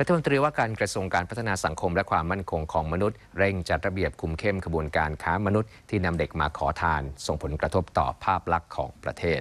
รัฐมนตรีว่าการกระทรวงการพัฒนาสังคมและความมั่นคงของมนุษย์ เร่งจัดระเบียบคุมเข้มขบวนการค้ามนุษย์ที่นำเด็กมาขอทาน ส่งผลกระทบต่อภาพลักษณ์ของประเทศ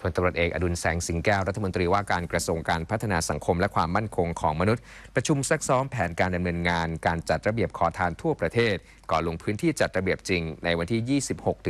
พลตำรวจเอกอดุลแสงสิงแก้วรัฐมนตรีว่าการกระทรวงการพัฒนาสังคมและความมั่นคงของมนุษย์ ประชุมซักซ้อมแผนการดำเนินงาน การจัดระเบียบขอทานทั่วประเทศ ก่อนลงพื้นที่จัดระเบียบจริง ในวันที่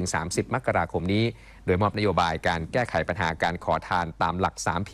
26-30 มกราคมนี้ โดยมอบนโยบายการแก้ไขปัญหาการขอทานตามหลัก 3P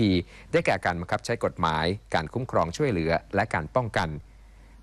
ได้แก่การบังคับใช้กฎหมาย การคุ้มครองช่วยเหลือ และการป้องกัน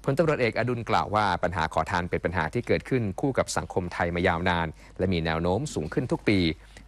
พลตำรวจเอกอดุลกล่าวว่าปัญหาขอทานเป็นปัญหาที่เกิดขึ้นคู่กับสังคมไทยมายาวนาน และมีแนวโน้มสูงขึ้นทุกปี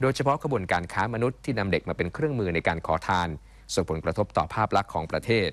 โดยเฉพาะขบวนการค้ามนุษย์ที่นำเด็กมาเป็นเครื่องมือในการขอทาน ส่งผลกระทบต่อภาพลักษณ์ของประเทศ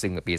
ซึ่งในปี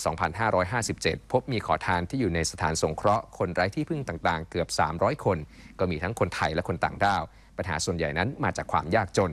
2557 พบมีขอทานที่อยู่ในสถานสงเคราะห์คนไร้ที่พึ่งต่างๆ เกือบ 300 คน ก็มีทั้งคนไทยและคนต่างด้าว ปัญหาส่วนใหญ่นั้นมาจากความยากจน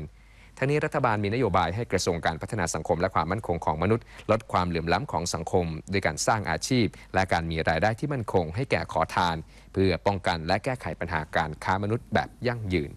ทั้งนี้รัฐบาลมีนโยบายให้กระทรวงการพัฒนาสังคมและความมั่นคงของมนุษย์ ลดความเหลื่อมล้ำของสังคม ด้วยการสร้างอาชีพ และการมีรายได้ที่มั่นคงให้แก่ขอทาน เพื่อป้องกันและแก้ไขปัญหาการค้ามนุษย์แบบยั่งยืน